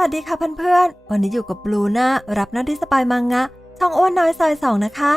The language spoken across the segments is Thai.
วัสดีค่ะเพื่อนๆ วันนี้อยู่กับบลูน่ารับหน้าที่สปอยมังงะ ช่องอ้วนน้อยซอยสองนะคะ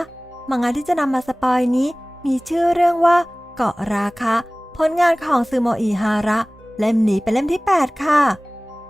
มังงะที่จะนำมาสปอยนี้ มีชื่อเรื่องว่า เกาะราคะ ผลงานของซูโมอิฮาระ เล่มนี้เป็นเล่มที่ 8 ค่ะ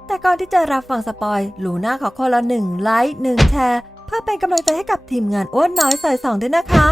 แต่ก่อนที่จะรับฟังสปอยลูน่าขอคนละหนึ่งไลค์หนึ่งแชร์ เพื่อเป็นกำลังใจให้กับทีมงานอ้วนน้อยซอยสองด้วยนะคะ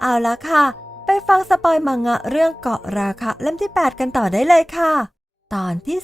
เอาละค่ะ ไปฟังสปอยมังงะเรื่องเกาะราคะเล่มที่ 8 กันต่อได้เลยค่ะ ตอนที่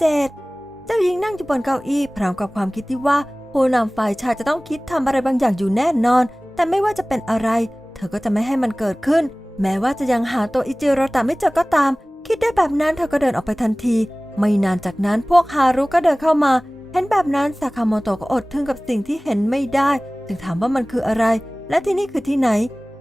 37 เจ้าหญิงนั่งอยู่บนเก้าอี้พร้อมกับความคิดที่ว่าผู้นำฝ่ายชายจะต้องคิดทำอะไรบางอย่างอยู่แน่นอน แต่ไม่ว่าจะเป็นอะไร เธอก็จะไม่ให้มันเกิดขึ้น แม้ว่าจะยังหาตัวอิจิโรตะไม่เจอก็ตาม คิดได้แบบนั้นเธอก็เดินออกไปทันที ไม่นานจากนั้นพวกฮารุก็เดินเข้ามา เห็นแบบนั้นซากาโมโตะก็อดทึ่งกับสิ่งที่เห็นไม่ได้ จึงถามว่ามันคืออะไร และที่นี่คือที่ไหน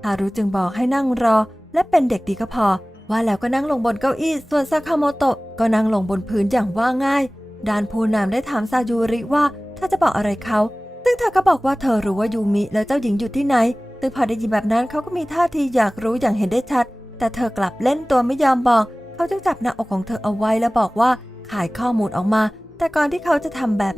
ฮารุจึงบอกให้นั่งรอ และเป็นเด็กดีก็พอ ว่าแล้วก็นั่งลงบนเก้าอี้ ส่วนซากาโมโตะก็นั่งลงบนพื้นอย่างว่าง่าย ด้านผู้นำได้ถามซายูริว่าถ้าจะบอกอะไรเขาซึ่งเธอก็บอกว่าเธอรู้ว่ายูมิและเจ้าหญิงอยู่ที่ไหนซึ่งพอได้ยินแบบนั้นเขาก็มีท่าทีอยากรู้อย่างเห็นได้ชัด แต่เธอกลับเล่นตัวไม่ยอมบอก เขาจึงจับหน้าอกของเธอเอาไว้และบอกว่าขายข้อมูลออกมา แต่ก่อนที่เขาจะทำแบบ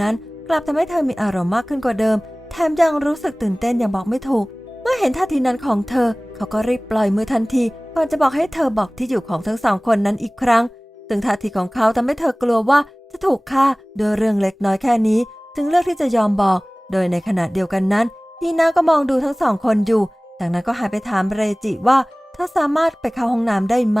นั้น กลับทำให้เธอมีอารมณ์มากขึ้นกว่าเดิม แถมยังรู้สึกตื่นเต้นอย่างบอกไม่ถูก เมื่อเห็นท่าทีนั้นของเธอ เขาก็รีบปล่อยมือทันทีก่อนจะบอกให้เธอบอกที่อยู่ของทั้งสองคนนั้นอีกครั้งซึ่งท่าทีของเขาทำให้เธอกลัวว่า จะถูกฆ่าโดยเรื่องเล็กน้อยแค่นี้ จึงเลือกที่จะยอมบอก โดยในขณะเดียวกันนั้นทีน่าก็มองดูทั้งสองคนอยู่ จากนั้นก็หันไปถามเรจิว่าเธอสามารถไปเข้าห้องน้ำได้ไหม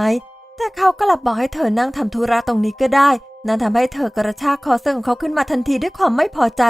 แต่เขากลับบอกให้เธอนั่งทำธุระตรงนี้ก็ได้ นั่นทำให้เธอกระชากคอเสื้อของเขาขึ้นมาทันทีด้วยความไม่พอใจ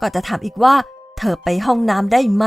ก่อนจะถามอีกว่า เธอไปห้องน้ำได้ไหม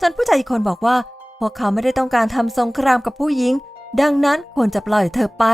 จนผู้ชายอีกคนบอกว่า พวกเขาไม่ได้ต้องการทำสงครามกับผู้หญิง ดังนั้นควรจะปล่อยเธอไป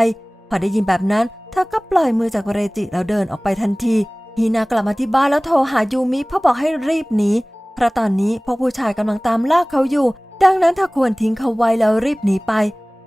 พอได้ยินแบบนั้น เธอก็ปล่อยมือจากเรจิแล้วเดินออกไปทันทีฮีนากลับมาที่บ้านแล้วโทรหายูมิเพื่อบอกให้รีบหนีเพราะตอนนี้พวกผู้ชายกำลังตามลากเขาอยู่ ดังนั้นเธอควรทิ้งเขาไว้แล้วรีบหนีไป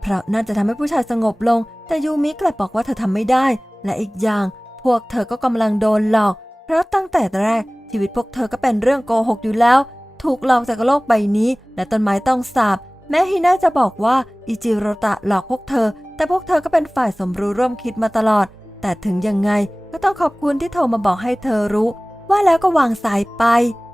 เพราะนั่นจะทำให้ผู้ชายสงบลง แต่ยูมิกลับบอกว่าเธอทำไม่ได้ และอีกอย่าง พวกเธอก็กำลังโดนหลอก เพราะตั้งแต่แรกชีวิตพวกเธอก็เป็นเรื่องโกหกอยู่แล้ว ถูกหลอกจากโลกใบนี้ และต้นไม้ต้องสาบแม้ฮิน่าจะบอกว่าอิจิโรตะหลอกพวกเธอ แต่พวกเธอก็เป็นฝ่ายสมรู้ร่วมคิดมาตลอด แต่ถึงยังไงก็ต้องขอบคุณที่โทรมาบอกให้เธอรู้ ว่าแล้วก็วางสายไป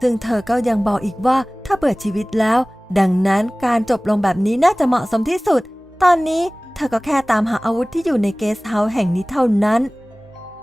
ซึ่งเธอก็ยังบอกอีกว่าถ้าเบื่อชีวิตแล้ว ดังนั้นการจบลงแบบนี้น่าจะเหมาะสมที่สุด ตอนนี้เธอก็แค่ตามหาอาวุธที่อยู่ในเกสเฮาส์แห่งนี้เท่านั้น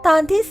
ตอนที่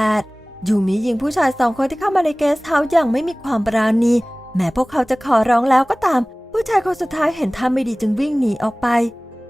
38 ยูมิยิงผู้ชายสองคนที่เข้ามาในเกสเฮาส์อย่างไม่มีความปราณี แม้พวกเขาจะขอร้องแล้วก็ตาม ผู้ชายคนสุดท้ายเห็นท่าไม่ดีจึงวิ่งหนีออกไป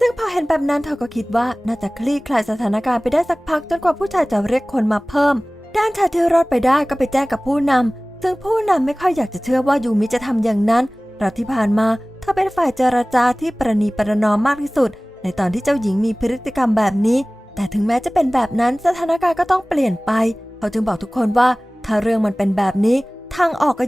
ซึ่งพอเห็นแบบนั้นเธอก็คิดว่าน่าจะคลี่คลายสถานการณ์ไปได้สักพักจนกว่าผู้ชายจะเรียกคนมาเพิ่ม ด้านชายที่รอดไปได้ก็ไปแจ้งกับผู้นำซึ่งผู้นำไม่ค่อยอยากจะเชื่อว่ายูมิจะทำอย่างนั้นเพราะที่ผ่านมาเธอเป็นฝ่ายเจรจาที่ประนีประนอมมากที่สุด ในตอนที่เจ้าหญิงมีพฤติกรรมแบบนี้ แต่ถึงแม้จะเป็นแบบนั้นสถานการณ์ก็ต้องเปลี่ยนไป เขาจึงบอกทุกคนว่าถ้าเรื่องมันเป็นแบบนี้ ทางออกก็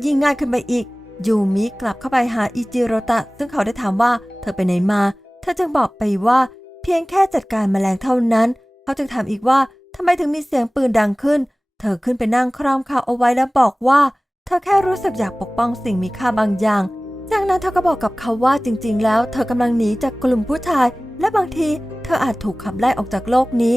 ยิ่งง่ายขึ้นไปอีกยูมิกลับเข้าไปหาอิจิโรตะ ซึ่งเขาได้ถามว่าเธอไปไหนมา เธอจึงบอกไปว่า เพียงแค่จัดการแมลงเท่านั้น เขาจึงถามอีกว่าทำไมถึงมีเสียงปืนดังขึ้น เธอขึ้นไปนั่งคร่อมเขาเอาไว้แล้วบอกว่า เธอแค่รู้สึกอยากปกป้องสิ่งมีค่าบางอย่าง จากนั้นเธอก็บอกกับเขาว่าจริง ๆ แล้ว เธอกำลังหนีจากกลุ่มผู้ชาย และบางที เธออาจถูกขับไล่ออกจากโลกนี้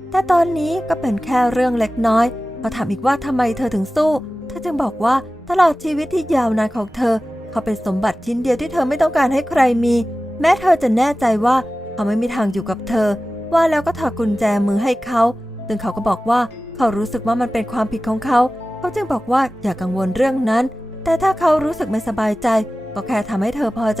แต่ตอนนี้ก็เป็นแค่เรื่องเล็กน้อยเขาถามอีกว่าทำไมเธอถึงสู้ เธอจึงบอกว่าตลอดชีวิตที่ยาวนานของเธอ เขาเป็นสมบัติชิ้นเดียวที่เธอไม่ต้องการให้ใครมี แม้เธอจะแน่ใจว่าเขาไม่มีทางอยู่กับเธอ ว่าแล้วก็ถอดกุญแจมือให้เขาซึ่งเขาก็บอกว่าเขารู้สึกว่ามันเป็นความผิดของเขา เขาจึงบอกว่าอย่ากังวลเรื่องนั้น แต่ถ้าเขารู้สึกไม่สบายใจ ก็แค่ทำให้เธอพอใจ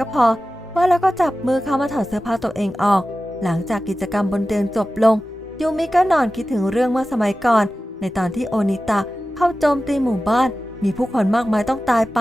ก็พอ ว่าแล้วก็จับมือเขามาถอดเสื้อผ้าตัวเองออก หลังจากกิจกรรมบนเตียงจบลง ยูมิก็นอนคิดถึงเรื่องเมื่อสมัยก่อน ในตอนที่โอนิตะเข้าโจมตีหมู่บ้าน มีผู้คนมากมายต้องตายไป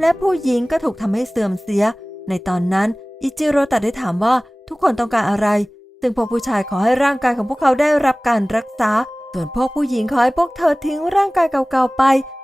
และผู้หญิงก็ถูกทำให้เสื่อมเสีย ในตอนนั้น อิจิโรตะได้ถามว่าทุกคนต้องการอะไร ซึ่งพวกผู้ชายขอให้ร่างกายของพวกเขาได้รับการรักษา ส่วนพวกผู้หญิงขอให้พวกเธอทิ้งร่างกายเก่าๆไป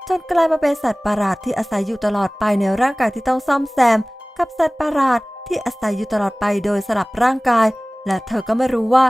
จนกลายมาเป็นสัตว์ประหลาดที่อาศัยอยู่ตลอดไปในร่างกายที่ต้องซ่อมแซม กับสัตว์ประหลาดที่อาศัยอยู่ตลอดไปโดยสลับร่างกาย และเธอก็ไม่รู้ว่า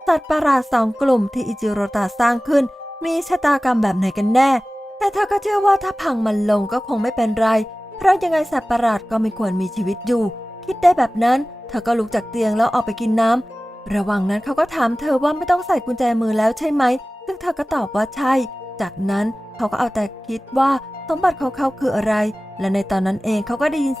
สัตว์ประหลาดสองกลุ่มที่อิจิโรตะสร้างขึ้น มีชะตากรรมแบบไหนกันแน่ แต่เธอก็เชื่อว่าถ้าพังมันลงก็คงไม่เป็นไร เพราะยังไงสัตว์ประหลาดก็ไม่ควรมีชีวิตอยู่ คิดได้แบบนั้น เธอก็ลุกจากเตียงแล้วออกไปกินน้ำระหว่างนั้นเขาก็ถามเธอว่าไม่ต้องใส่กุญแจมือแล้วใช่ไหม ซึ่งเธอก็ตอบว่าใช่ จากนั้นเขาก็เอาแต่คิดว่าสมบัติของเขาคืออะไร และในตอนนั้นเองเขาก็ได้ยินเ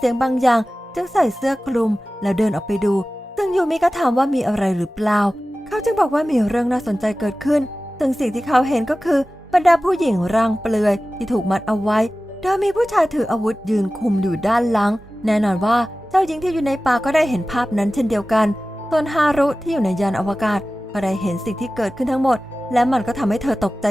สียงบางอย่าง จึงใส่เสื้อคลุมแล้วเดินออกไปดู ซึ่งยูมิก็ถามว่ามีอะไรหรือเปล่า เขาจึงบอกว่ามีเรื่องน่าสนใจเกิดขึ้น ซึ่งสิ่งที่เขาเห็นก็คือบรรดาผู้หญิงร่างเปลือยที่ถูกมัดเอาไว้ โดยมีผู้ชายถืออาวุธยืนคุมอยู่ด้านหลัง แน่นอนว่า เจ้าหญิงที่อยู่ในป่าก็ได้เห็นภาพนั้นเช่นเดียวกัน ส่วนฮารุที่อยู่ในยานอวกาศก็ได้เห็นสิ่งที่เกิดขึ้นทั้งหมด และมันก็ทำให้เธอตกใจ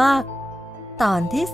มาก ตอนที่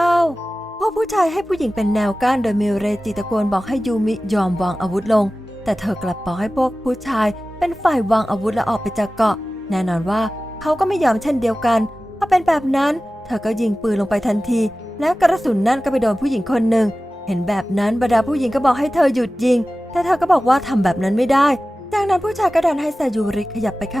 39พวกผู้ชายให้ผู้หญิงเป็นแนวกั้นโดยมีเรจิตะโกนบอกให้ยูมิยอมวางอาวุธลง แต่เธอกลับบอกให้พวกผู้ชาย เป็นฝ่ายวางอาวุธและออกไปจากเกาะ แน่นอนว่าเขาก็ไม่ยอมเช่นเดียวกันพอเป็นแบบนั้น เธอก็ยิงปืนลงไปทันที และกระสุนนั่นก็ไปโดนผู้หญิงคนหนึ่ง เห็นแบบนั้นบรรดาผู้หญิงก็บอกให้เธอหยุดยิง แต่เธอก็บอกว่าทำแบบนั้นไม่ได้ จากนั้นผู้ชายก็ดันให้ซายูริขยับไปข้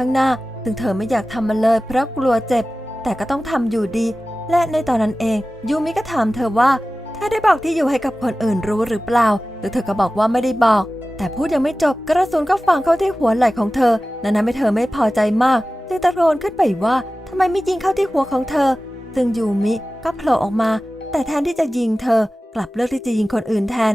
างหน้า ซึ่งเธอไม่อยากทำมันเลยเพราะกลัวเจ็บ แต่ก็ต้องทำอยู่ดี และในตอนนั้นเองยูมิก็ถามเธอว่าเธอได้บอกที่อยู่ให้กับคนอื่นรู้หรือเปล่าหรือเธอก็บอกว่าไม่ได้บอก แต่พูดยังไม่จบกระสุนก็ฝังเข้าที่หัวไหล่ของเธอ นั่นทำให้เธอไม่พอใจมากจึงตะโกนขึ้นไปว่าทำไมไม่ยิงเข้าที่หัวของเธอ ซึ่งยูมิก็โผล่ออกมา แต่แทนที่จะยิงเธอ กลับเลือกที่จะยิงคนอื่นแทน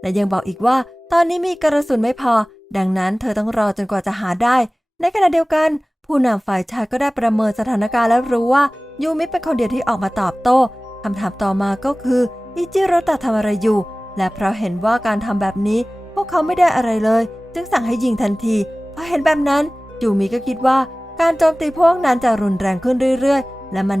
และยังบอกอีกว่า ตอนนี้มีกระสุนไม่พอ ดังนั้นเธอต้องรอจนกว่าจะหาได้ ในขณะเดียวกัน ผู้นำฝ่ายชายก็ได้ประเมินสถานการณ์และรู้ว่ายูมิเป็นคนเดียวที่ออกมาตอบโต้คำถามต่อมาก็คืออิจิโรตะทำอะไรอยู่ และเพราะเห็นว่าการทำแบบนี้ พวกเขาไม่ได้อะไรเลย จึงสั่งให้ยิงทันทีพอเห็นแบบนั้นยูมิก็คิดว่าการโจมตีพวกนั้นจะรุนแรงขึ้นเรื่อยๆ และมัน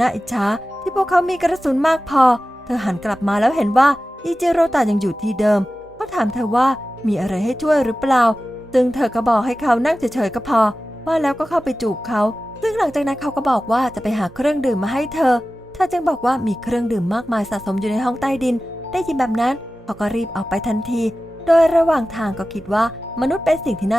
น่าอิจฉาที่พวกเขามีกระสุนมากพอ เธอหันกลับมาแล้วเห็นว่า อิจิโรตะยังอยู่ที่เดิมก็ถามเธอว่ามีอะไรให้ช่วยหรือเปล่า ซึ่งเธอก็บอกให้เขานั่งเฉยๆก็พอ ว่าแล้วก็เข้าไปจูบเขา ซึ่งหลังจากนั้นเขาก็บอกว่าจะไปหาเครื่องดื่มมาให้เธอ เธอจึงบอกว่ามีเครื่องดื่มมากมายสะสมอยู่ในห้องใต้ดิน ได้ยินแบบนั้นเขาก็รีบออกไปทันที โดยระหว่างทางก็คิดว่ามนุษย์เป็นสิ่งที่น่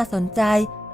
าสนใจ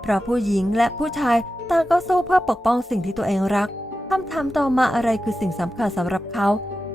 เพราะผู้หญิงและผู้ชายต่างก็สู้เพื่อปกป้องสิ่งที่ตัวเองรักคำถามต่อมาอะไรคือสิ่งสำคัญสำหรับเขา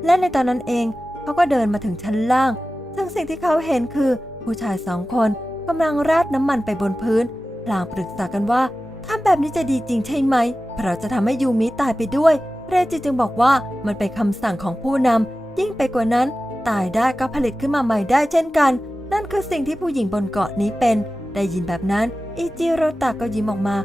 และในตอนนั้นเอง เขาก็เดินมาถึงชั้นล่าง ซึ่งสิ่งที่เขาเห็นคือผู้ชายสองคนกำลังราดน้ำมันไปบนพื้นพลางปรึกษากันว่าทำแบบนี้จะดีจริงใช่ไหม เพราะจะทำให้ยูมิตายไปด้วย เรจิจึงบอกว่ามันเป็นคำสั่งของผู้นำยิ่งไปกว่านั้น ตายได้ก็ผลิตขึ้นมาใหม่ได้เช่นกัน นั่นคือสิ่งที่ผู้หญิงบนเกาะนี้เป็น ได้ยินแบบนั้น อิจิโรตะก็ยิ้มออกมา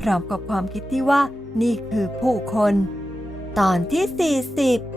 พร้อมกับความคิดที่ว่านี่คือผู้คน ตอนที่ 40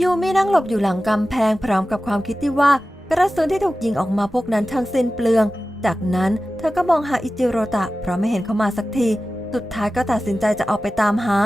ยูมินั่งหลบอยู่หลังกำแพงพร้อมกับความคิดที่ว่ากระสุนที่ถูกยิงออกมาพวกนั้นทั้งสิ้นเปลือง จากนั้นเธอก็มองหาอิจิโรตะ เพราะไม่เห็นเขามาสักที สุดท้ายก็ตัดสินใจจะออกไปตามหา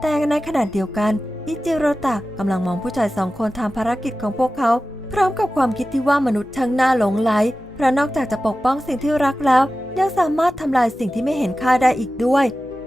แต่ในขณะเดียวกัน อิจิโรตะกำลังมองผู้ชายสองคนทำภารกิจของพวกเขา พร้อมกับความคิดที่ว่ามนุษย์ช่างน่าหลงไหลเพราะนอกจากจะปกป้องสิ่งที่รักแล้ว ยังสามารถทำลายสิ่งที่ไม่เห็นค่าได้อีกด้วย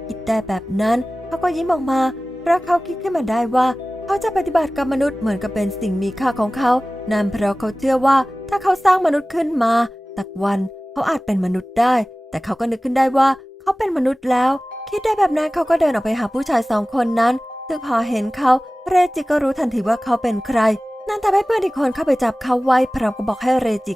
คิดได้แบบนั้นเขาก็ยิ้มออกมาเพราะเขาคิดขึ้นมาได้ว่า เขาจะปฏิบัติกับมนุษย์เหมือนกับเป็นสิ่งมีค่าของเขา นั่นเพราะเขาเชื่อว่าถ้าเขาสร้างมนุษย์ขึ้นมาสักวันเขาอาจเป็นมนุษย์ได้ แต่เขาก็นึกขึ้นได้ว่าเขาเป็นมนุษย์แล้ว คิดได้แบบนั้นเขาก็เดินออกไปหาผู้ชายสองคนนั้น ซึ่งพอเห็นเขาเรจิก็รู้ทันทีว่าเขาเป็นใคร นั่นทำให้เพื่อนอีกคนเข้าไปจับเขาไว้พร้อมกับบอกให้เรจิ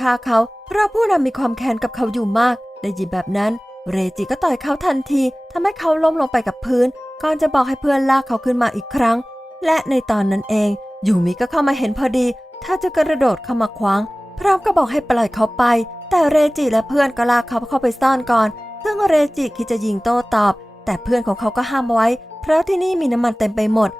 ฆ่าเขา เพราะผู้นำมีความแค้นกับเขาอยู่มาก ได้ยินแบบนั้น เรจิก็ต่อยเขาทันทีทำให้เขาล้มลงไปกับพื้นก่อนจะบอกให้เพื่อนลากเขาขึ้นมาอีกครั้ง และในตอนนั้นเองยูมิก็เข้ามาเห็นพอดี ถ้าจะกระโดดเข้ามาขวาง พร้อมก็บอกให้ปล่อยเขาไป แต่เรจิและเพื่อนก็ลากเขาเข้าไปซ่อนก่อน ซึ่งเรจิคิดจะยิงโต้ตอบ แต่เพื่อนของเขาก็ห้ามไว้ เพราะที่นี่มีน้ำมันเต็มไปหมด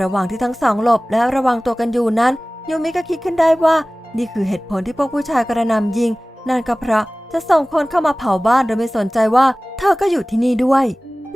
ระหว่างที่ทั้งสองหลบและระวังตัวกันอยู่นั้นยูมิก็คิดขึ้นได้ว่า นี่คือเหตุผลที่พวกผู้ชายกระนำยิงนั่นก็เพราะจะส่งคนเข้ามาเผาบ้านโดยไม่สนใจว่า เธอก็อยู่ที่นี่ด้วย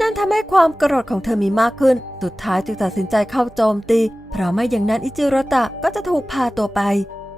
นั่นทำให้ความโกรธของเธอมีมากขึ้น สุดท้ายจึงตัดสินใจเข้าโจมตี เพราะไม่อย่างนั้นอิจิโรตะก็จะถูกพาตัวไป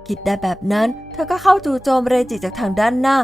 คิดได้แบบนั้น เธอก็เข้าจู่โจมเรจิจากทางด้านหน้า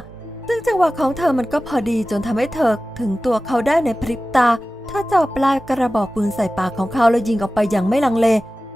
ซึ่งจังหวะของเธอมันก็พอดีจนทำให้เธอถึงตัวเขาได้ในพริบตา เธอจ่อปลายกระบอกปืนใส่ปากของเขาแล้วยิงออกไปอย่างไม่ลังเล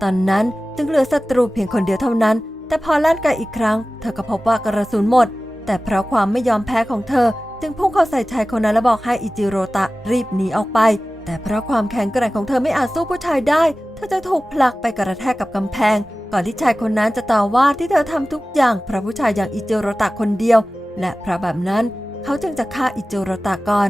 ตอนนั้นจึงเหลือศัตรูเพียงคนเดียวเท่านั้น แต่พอลั่นไกอีกครั้ง เธอก็พบว่ากระสุนหมด แต่เพราะความไม่ยอมแพ้ของเธอ จึงพุ่งเข้าใส่ชายคนนั้นและบอกให้อิจิโรตะรีบหนีออกไป แต่เพราะความแข็งแกร่งของเธอไม่อาจสู้ผู้ชายได้ เธอจะถูกผลักไปกระแทกกับกำแพง ก่อนที่ชายคนนั้นจะต่อว่าที่เธอทำทุกอย่างเพราะผู้ชายอย่างอิจิโรตะคนเดียว และเพราะแบบนั้นเขาจึงจะฆ่าอิจิโรตะก่อน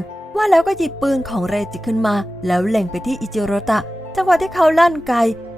ว่าแล้วก็หยิบปืนของเรจิขึ้นมา แล้วเล็งไปที่อิจิโรตะจังหวะที่เขาลั่นไก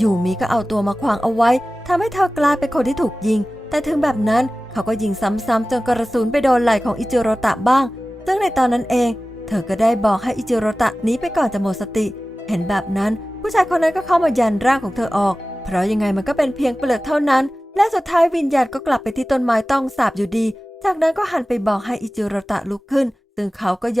ยูมิก็เอาตัวมาขวางเอาไว้ทำให้เธอกลายเป็นคนที่ถูกยิง แต่ถึงแบบนั้นเขาก็ยิงซ้ำๆจนกระสุนไปโดนไหล่ของอิจิโรตะบ้าง ซึ่งในตอนนั้นเอง เธอก็ได้บอกให้อิจิโรตะหนีไปก่อนจะหมดสติ เห็นแบบนั้น ผู้ชายคนนั้นก็เข้ามายันร่างของเธอออก เพราะยังไงมันก็เป็นเพียงเปลือกเท่านั้น และสุดท้ายวิญญาณก็กลับไปที่ต้นไม้ต้องสาบอยู่ดี จากนั้นก็หันไปบอกให้อิจิโรตะลุกขึ้น ซึ่งเขาก็ย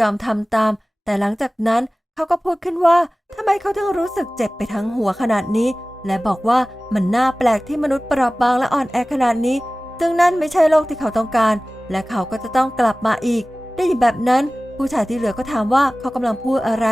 อมทำตาม แต่หลังจากนั้นเขาก็พูดขึ้นว่าทำไมเขาถึงรู้สึกเจ็บไปทั้งหัวขนาดนี้ และบอกว่ามันน่าแปลกที่มนุษย์เปราะบางและอ่อนแอขนาดนี้ซึ่งนั่นไม่ใช่โลกที่เขาต้องการ และเขาก็จะต้องกลับมาอีก ได้ยินแบบนั้น ผู้ชายที่เหลือก็ถามว่าเขากำลังพูดอะไร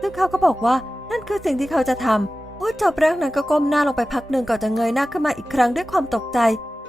ซึ่งเขาก็บอกว่านั่นคือสิ่งที่เขาจะทำพูดจบร่างนั้นก็ก้มหน้าลงไปพักหนึ่งก่อนจะเงยหน้าขึ้นมาอีกครั้งด้วยความตกใจ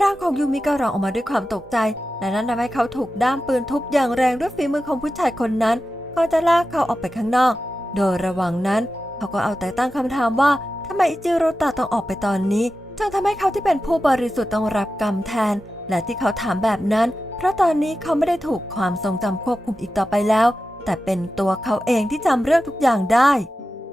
ร่างของยูมิก็ร้องออกมาด้วยความตกใจและนั่นทำให้เขาถูกด้ามปืนทุบอย่างแรงด้วยฝีมือของผู้ชายคนนั้นก่อนจะลากเขาออกไปข้างนอก โดยระหว่างนั้นเขาก็เอาแต่ตั้งคำถามว่าทำไมอิจิโรตะต้องออกไปตอนนี้จนทำให้เขาที่เป็นผู้บริสุทธิ์ต้องรับกรรมแทน และที่เขาถามแบบนั้น ราะตอนนี้เขาไม่ได้ถูกความทรงจำควบคุมอีกต่อไปแล้ว แต่เป็นตัวเขาเองที่จำเรื่องทุกอย่างได้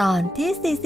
ตอนที่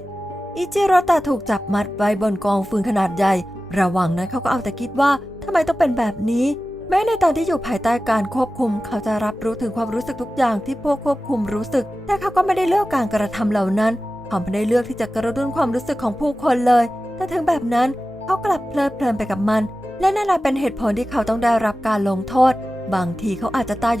41 อิจิโรตะถูกจับมัดไว้บนกองฟืนขนาดใหญ่ ระหว่างนั้นเขาก็เอาแต่คิดว่าทำไมต้องเป็นแบบนี้ แม้ในตอนที่อยู่ภายใต้การควบคุม เขาจะรับรู้ถึงความรู้สึกทุกอย่างที่พวกควบคุมรู้สึก แต่เขาก็ไม่ได้เลือกการกระทำเหล่านั้นเขาไม่ได้เลือกที่จะกระตุ้นความรู้สึกของผู้คนเลย แต่ถึงแบบนั้นเขากลับเพลิดเพลินไปกับมัน และนั่นแหละเป็นเหตุผลที่เขาต้องได้รับการลงโทษ บางทีเขาอาจจะตายอ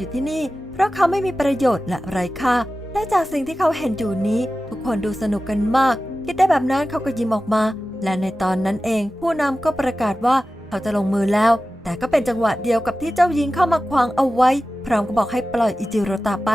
ยู่ที่นี่ เพราะเขาไม่มีประโยชน์และไร้ค่า และจากสิ่งที่เขาเห็นอยู่นี้ ทุกคนดูสนุกกันมาก คิดได้แบบนั้นเขาก็ยิ้มออกมา และในตอนนั้นเอง ผู้นำก็ประกาศว่าเขาจะลงมือแล้ว แต่ก็เป็นจังหวะเดียวกับที่เจ้าหญิงเข้ามาขวางเอาไว้ พร้อมก็บอกให้ปล่อยอิจิโรตะไป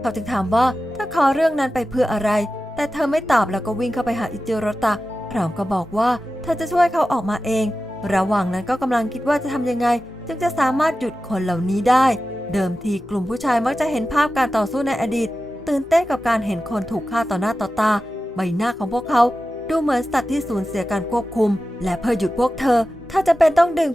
เขาจึงถามว่าถ้าขอเรื่องนั้นไปเพื่ออะไร แต่เธอไม่ตอบแล้วก็วิ่งเข้าไปหาอิจิโรตะพร้อมก็บอกว่าเธอจะช่วยเขาออกมาเอง ระหว่างนั้นก็กำลังคิดว่าจะทำยังไง จึงจะสามารถหยุดคนเหล่านี้ได้ เดิมทีกลุ่มผู้ชายมักจะเห็นภาพการต่อสู้ในอดีต ตื่นเต้นกับการเห็นคนถูกฆ่าต่อหน้าต่อตา ใบหน้าของพวกเขา ดูเหมือนสัตว์ที่สูญเสียการควบคุม และเพื่อหยุดพวกเธอ ถ้าจะเป็นต้องดึง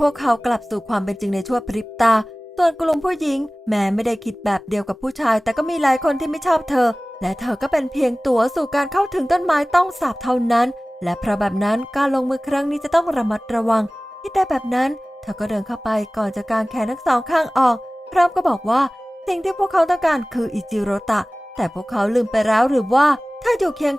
พวกเขากลับสู่ความเป็นจริงในชั่วพริบตา ส่วนกลุ่มผู้หญิง แม้ไม่ได้คิดแบบเดียวกับผู้ชาย แต่ก็มีหลายคนที่ไม่ชอบเธอ และเธอก็เป็นเพียงตัวสู่การเข้าถึงต้นไม้ต้องสาบเท่านั้น และเพราะแบบนั้นการลงมือครั้งนี้จะต้องระมัดระวังคิดได้แบบนั้น เธอก็เดินเข้าไปก่อนจะกางแขนทั้งสองข้างออก พร้อมก็บอกว่า สิ่งที่พวกเขาต้องการคืออิจิโรตะ แต่พวกเขาลืมไปแล้วหรือว่า ถ้าอยู่เคียง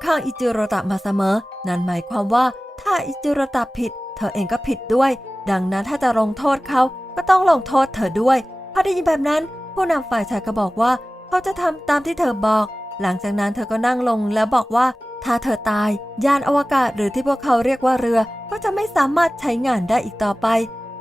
ข้างอิจิโรตะมาเสมอ นั่นหมายความว่าถ้าอิจิโรตะผิด เธอเองก็ผิดด้วย ดังนั้นถ้าจะลงโทษเขาก็ต้องลงโทษเธอด้วยพอได้ยินแบบนั้น ผู้นำฝ่ายชายก็บอกว่า เขาจะทำตามที่เธอบอก หลังจากนั้นเธอก็นั่งลงแล้วบอกว่า ถ้าเธอตาย ยานอวกาศหรือที่พวกเขาเรียกว่าเรือ ก็จะไม่สามารถใช้งานได้อีกต่อไป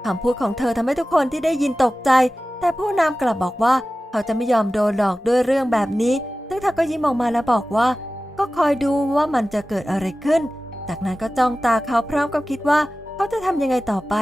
คำพูดของเธอทำให้ทุกคนที่ได้ยินตกใจ แต่ผู้นำกลับบอกว่า เขาจะไม่ยอมโดนหลอกด้วยเรื่องแบบนี้ ซึ่งเธอก็ยิ้มออกมาแล้วบอกว่า ก็คอยดูว่ามันจะเกิดอะไรขึ้น จากนั้นก็จ้องตาเขาพร้อมกับคิดว่า เขาจะทำยังไงต่อไป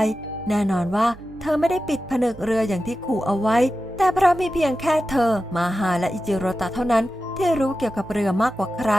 แน่นอนว่า เธอไม่ได้ปิดผนึกเรืออย่างที่ขู่เอาไว้ แต่เพราะมีเพียงแค่เธอ มาหาและอิจิโรตะเท่านั้น ที่รู้เกี่ยวกับเรือมากกว่าใคร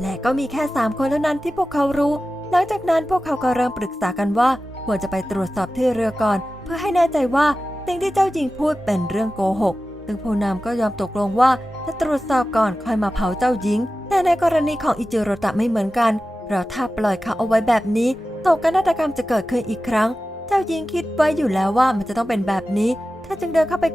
และก็มีแค่สามคนเท่านั้นที่พวกเขารู้ หลังจากนั้นพวกเขาก็เริ่มปรึกษากันว่าควรจะไปตรวจสอบที่เรือก่อน เพื่อให้แน่ใจว่าสิ่งที่เจ้าหญิงพูดเป็นเรื่องโกหก ซึ่งผู้นำก็ยอมตกลงว่าจะตรวจสอบก่อนค่อยมาเผาเจ้าหญิง แต่ในกรณีของอิจิโรตะไม่เหมือนกัน เพราะถ้าปล่อยเขาเอาไว้แบบนี้โศกนาฏกรรมจะเกิดขึ้นอีกครั้ง เจ้าหญิงคิดไว้อยู่แล้วว่ามันจะต้องเป็นแบบนี้ เธอจึงเดินเข้าไป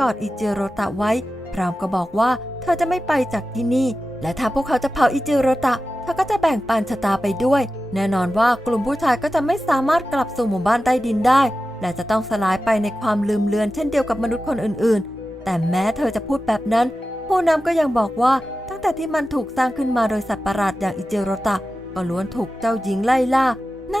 กอดอิจิโรตะไว้ พร้อมก็บอกว่าเธอจะไม่ไปจากที่นี่ และถ้าพวกเขาจะเผาอิจิโรตะเธอก็จะแบ่งปันชะตาไปด้วย แน่นอนว่ากลุ่มผู้ชายก็จะไม่สามารถกลับสู่หมู่บ้านใต้ดินได้ และจะต้องสลายไปในความลืมเลือนเช่นเดียวกับมนุษย์คนอื่นๆ แต่แม้เธอจะพูดแบบนั้น ผู้นำก็ยังบอกว่าตั้งแต่ที่มันถูกสร้างขึ้นมาโดยสัตว์ประหลาดอย่างอิจิโรตะ ก็ล้วนถูกเจ้าหญิงไล่ล่า นั่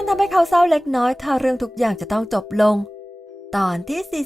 นทำให้เขาเศร้าเล็กน้อย ถ้าเรื่องทุกอย่างจะต้องจบลง ตอนที่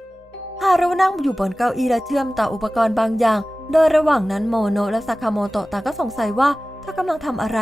42ฮารุนั่งอยู่บนเก้าอี้และเชื่อมต่ออุปกรณ์บางอย่าง โดยระหว่างนั้นโมโนะและซากาโมโตะต่างก็สงสัยว่าเธอกำลังทำอะไร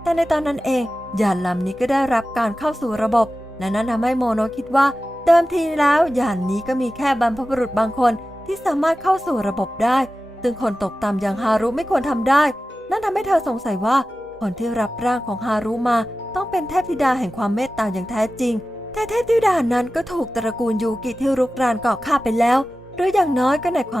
แต่ในตอนนั้นเองยานลำนี้ก็ได้รับการเข้าสู่ระบบและนั่นทำให้โมโนะคิดว่า เดิมทีแล้วยานนี้ก็มีแค่บรรพบุรุษบางคนที่สามารถเข้าสู่ระบบได้ซึ่งคนตกต่ำอย่างฮารุไม่ควรทำได้ นั่นทำให้เธอสงสัยว่า คนที่รับร่างของฮารุมาต้องเป็นเทพธิดาแห่งความเมตตาอย่างแท้จริง แต่เทพธิดานั้นก็ถูกตระกูลยูกิที่รุกรานเกาะฆ่าไปแล้ว หรืออย่างน้อยก็ในควา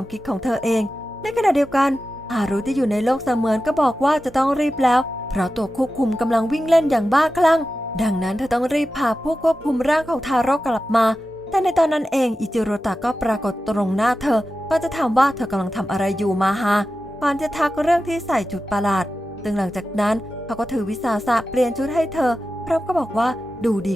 มคิดของเธอเอง ในขณะเดียวกันฮารุที่อยู่ในโลกเสมือนก็บอกว่าจะต้องรีบแล้ว เพราะตัวควบคุมกำลังวิ่งเล่นอย่างบ้าคลั่ง ดังนั้นเธอต้องรีบพาผู้ควบคุมร่างของทารกกลับมา แต่ในตอนนั้นเองอิจิโรตะก็ปรากฏตรงหน้าเธอ ก็จะถามว่าเธอกำลังทำอะไรอยู่มาฮาก่อนจะทักเรื่องที่ใส่ชุดประหลาด ซึ่งหลังจากนั้นเขาก็ถือวิสาสะเปลี่ยนชุดให้เธอ พร้อมก็บอกว่าดูดี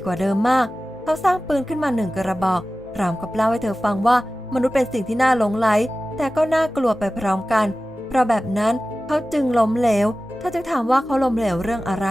กว่าเดิมมาก เขาสร้างปืนขึ้นมาหนึ่งกระบอก พร้อมกับเล่าให้เธอฟังว่ามนุษย์เป็นสิ่งที่น่าหลงไหล แต่ก็น่ากลัวไปพร้อมกัน เพราะแบบนั้นเขาจึงล้มเหลวเธอจึงถามว่าเขาล้มเหลวเรื่องอะไร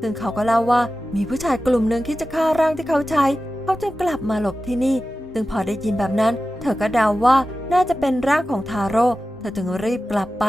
ซึ่งเขาก็เล่าว่ามีผู้ชายกลุ่มหนึ่งที่จะฆ่าร่างที่เขาใช้ เขาจึงกลับมาหลบที่นี่ ซึ่งพอได้ยินแบบนั้น เธอก็เดาว่าน่าจะเป็นร่างของทาโร่ เธอจึงรีบกลับไป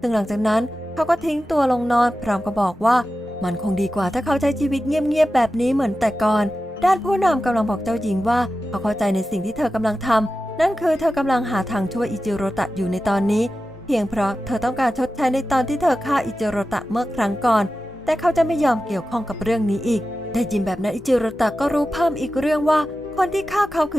ซึ่งหลังจากนั้นเขาก็ทิ้งตัวลงนอนพร้อมกับบอกว่า มันคงดีกว่าถ้าเขาใช้ชีวิตเงียบๆแบบนี้เหมือนแต่ก่อน ด้านผู้นำกำลังบอกเจ้าหญิงว่าเขาเข้าใจในสิ่งที่เธอกำลังทำ นั่นคือเธอกำลังหาทางช่วยอิจิโรตะอยู่ในตอนนี้ เพียงเพราะเธอต้องการชดใช้ในตอนที่เธอฆ่าอิจิโรตะเมื่อครั้งก่อน แต่เขาจะไม่ยอมเกี่ยวข้องกับเรื่องนี้อีก ได้ยินแบบนั้นอิจิโรตะก็รู้เพิ่มอีกเรื่องว่า คนที่ฆ่าเขาคื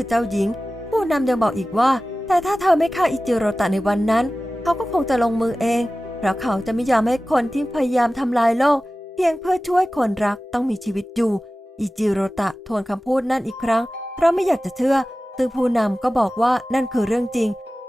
อเจ้าหญิง ผู้นำยังบอกอีกว่า แต่ถ้าเธอไม่ฆ่าอิจิโรตะในวันนั้น เขาก็คงจะลงมือเอง เพราะเขาจะไม่ยอมให้คนที่พยายามทำลายโลก เพียงเพื่อช่วยคนรักต้องมีชีวิตอยู่ อิจิโรตะทวนคำพูดนั่นอีกครั้ง เพราะไม่อยากจะเชื่อ ซึ่งผู้นำก็บอกว่านั่นคือเรื่องจริง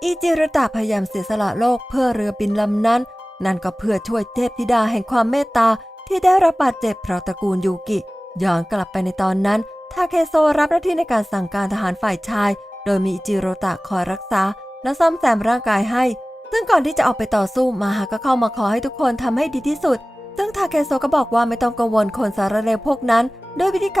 อิจิโรตะพยายามเสียสละโลกเพื่อเรือบินลำนั้น นั่นก็เพื่อช่วยเทพธิดาแห่งความเมตตาที่ได้รับบาดเจ็บเพราะตระกูลยูกิ ย้อนกลับไปในตอนนั้น ทาเคโซรับหน้าที่ในการสั่งการทหารฝ่ายชาย โดยมีอิจิโรตะคอยรักษา และซ่อมแซมร่างกายให้ ซึ่งก่อนที่จะออกไปต่อสู้มาฮาก็เข้ามาขอให้ทุกคนทำให้ดีที่สุด ซึ่งทาเคโซก็บอกว่าไม่ต้องกังวลคนสารเลวพวกนั้น ด้วยวิธีก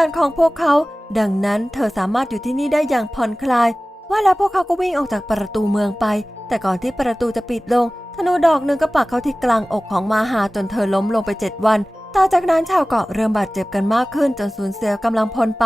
ารของพวกเขา ดังนั้นเธอสามารถอยู่ที่นี่ได้อย่างผ่อนคลาย ว่าแล้วพวกเขาก็วิ่งออกจากประตูเมืองไป แต่ก่อนที่ประตูจะปิดลง ธนูดอกหนึ่งก็ปักเข้าที่กลางอกของมาฮาจนเธอล้มลงไปเจ็ดวัน ต่อจากนั้นชาวเกาะเริ่มบาดเจ็บกันมากขึ้นจนสูญเสียกำลังพลไป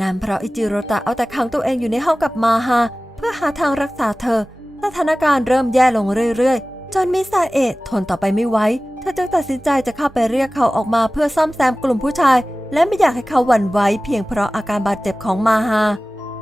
นั่นเพราะอิจิโรตะเอาแต่ขังตัวเองอยู่ในห้องกับมาฮาเพื่อหาทางรักษาเธอ สถานการณ์เริ่มแย่ลงเรื่อยๆ จนมิซาเอะทนต่อไปไม่ไหว เธอจึงตัดสินใจจะเข้าไปเรียกเขาออกมาเพื่อซ่อมแซมกลุ่มผู้ชาย และไม่อยากให้เขาหวั่นไหวเพียงเพราะอาการบาดเจ็บของมาฮา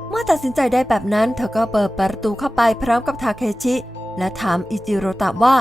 เมื่อตัดสินใจได้แบบนั้น เธอก็เปิดประตูเข้าไปพร้อมกับทาเคชิ และถามอิจิโรตะว่า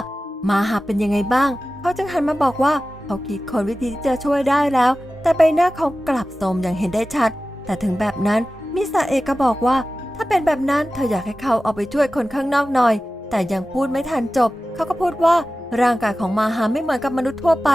มาฮาเป็นยังไงบ้าง เขาจึงหันมาบอกว่าเขาคิดคนวิธีที่จะช่วยได้แล้ว แต่ใบหน้าเขากลับโทมอย่างเห็นได้ชัด แต่ถึงแบบนั้นมิซาเอะก็บอกว่า ถ้าเป็นแบบนั้นเธออยากให้เขาเอาไปช่วยคนข้างนอกหน่อย แต่ยังพูดไม่ทันจบ เขาก็พูดว่าร่างกายของมาฮาไม่เหมือนกับมนุษย์ทั่วไป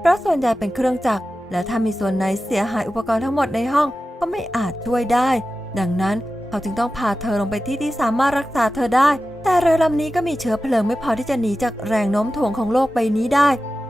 เพราะส่วนใหญ่เป็นเครื่องจักร และถ้ามีส่วนไหนเสียหายอุปกรณ์ทั้งหมดในห้องก็ไม่อาจช่วยได้ ดังนั้นเขาจึงต้องพาเธอลงไปที่ที่สามารถรักษาเธอได้ แต่เรือลำนี้ก็มีเชื้อเพลิงไม่พอที่จะหนีจากแรงโน้มถ่วงของโลกใบนี้ได้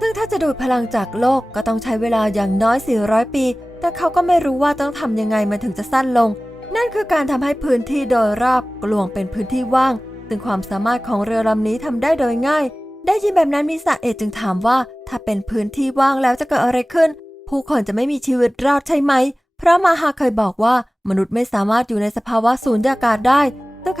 ซึ่งถ้าจะดูดพลังจากโลกก็ต้องใช้เวลาอย่างน้อย 400 ปี แต่เขาก็ไม่รู้ว่าต้องทำยังไงมันถึงจะสั้นลง นั่นคือการทำให้พื้นที่โดยรอบกลวงเป็นพื้นที่ว่าง ซึ่งความสามารถของเรือลำนี้ทำได้โดยง่าย ได้ยินแบบนั้นมิสาเอจึงถามว่า ถ้าเป็นพื้นที่ว่างแล้วจะเกิดอะไรขึ้น ผู้คนจะไม่มีชีวิตรอดใช่ไหมเพราะมาฮาเคยบอกว่ามนุษย์ไม่สามารถอยู่ในสภาวะสูญญากาศได้ซึ่งเ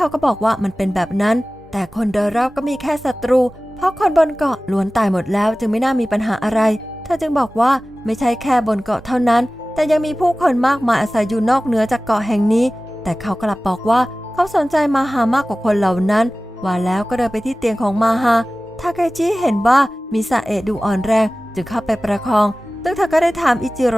ขาก็บอกว่ามันเป็นแบบนั้น แต่คนโดยรอบก็มีแค่ศัตรู เพราะคนบนเกาะล้วนตายหมดแล้วจึงไม่น่ามีปัญหาอะไร เธอจึงบอกว่าไม่ใช่แค่บนเกาะเท่านั้น แต่ยังมีผู้คนมากมายอาศัยอยู่นอกเหนือจากเกาะแห่งนี้ แต่เขากลับบอกว่าเขาสนใจมาฮามากกว่าคนเหล่านั้น ว่าแล้วก็เดินไปที่เตียงของมาฮาทาเคชิเห็นว่ามิซาเอะดูอ่อนแรงจึงเข้าไปประคอง ซึ่งเธอก็ได้ถามอิจิโร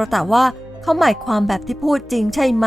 ตะว่า เขาหมายความแบบที่พูดจริงใช่ไหม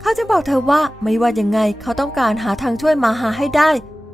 เขาจะบอกเธอว่าไม่ว่ายังไงเขาต้องการหาทางช่วยมาฮาให้ได้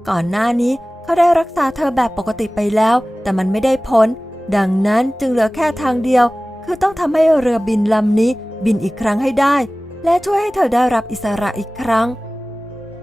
ก่อนหน้านี้เขาได้รักษาเธอแบบปกติไปแล้ว แต่มันไม่ได้ผลดังนั้นจึงเหลือแค่ทางเดียว คือต้องทำให้เรือบินลำนี้บินอีกครั้งให้ได้ และช่วยให้เธอได้รับอิสระอีกครั้ง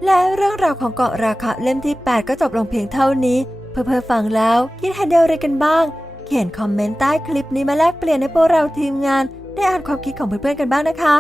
และเรื่องราวของเกาะราคะเล่มที่ 8 ก็จบลงเพียงเท่านี้ เพื่อๆฟังแล้วคิดเห็นเดียวอะไรกันบ้าง ขียนคอมเมนต์ใต้คลิปนี้มาแลกเปลี่ยนให้พวกเราทีมงาน ได้อ่านความคิดของเพื่อนๆกันบ้างนะคะ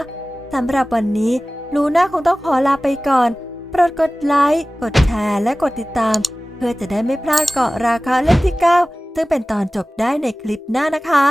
สำหรับวันนี้ลูน่าคงต้องขอลาไปก่อน โปรดกดไลค์ กดแชร์ และกดติดตาม เพื่อจะได้ไม่พลาดเกาะราคาเล่มที่ 9 ซึ่งเป็นตอนจบได้ในคลิปหน้านะคะ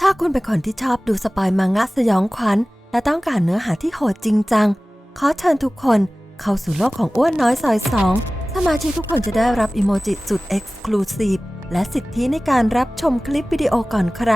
ถ้าคุณเป็นคนที่ชอบดูสปอยมังงะสยองขวัญ และต้องการเนื้อหาที่โหดจริงจัง ขอเชิญทุกคนเข้าสู่โลกของอ้วนน้อยซอยสองสมาชิกทุกคนจะได้รับอิโมจิสุด Exclusive และสิทธิในการรับชมคลิปวิดีโอก่อนใคร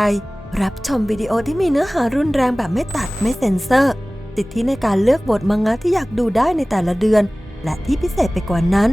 รับชมวิดีโอที่มีเนื้อหารุนแรงแบบไม่ตัดไม่เซ็นเซอร์ สิทธิในการเลือกบทมังงะที่อยากดูได้ในแต่ละเดือน และที่พิเศษไปกว่านั้น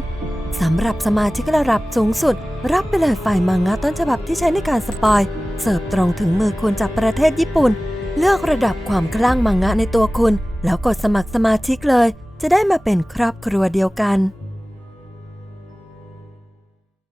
สำหรับสมาชิกระดับสูงสุด รับไปเลยฝ่ายมังงะต้นฉบับที่ใช้ในการสปอย เสิร์ฟตรงถึงมือคุณจากประเทศญี่ปุ่น เลือกระดับความคลั่งมังงะในตัวคุณ แล้วกดสมัครสมาชิกเลย จะได้มาเป็นครอบครัวเดียวกัน